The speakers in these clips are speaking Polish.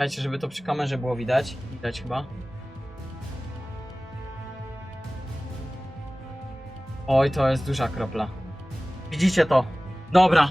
Słuchajcie, żeby to przy kamerze było widać. Widać chyba. Oj, to jest duża kropla. Widzicie to? Dobra.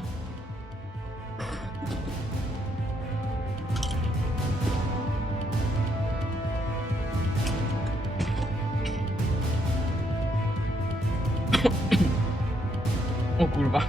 O kurwa.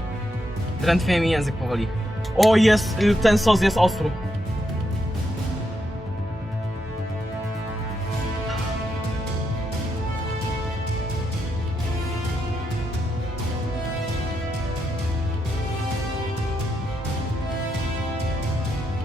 Drętwieje mi język powoli. O, jest, ten sos jest ostry.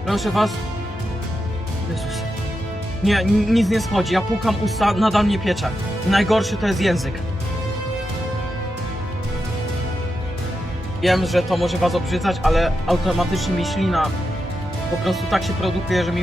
Proszę was. Jezus. Nie, ni- nic nie schodzi. Ja pukam usta, nadal mnie piecze. Najgorszy to jest język. Wiem, że to może was obrzydzać, ale automatycznie mi ślina po prostu tak się produkuje, że mi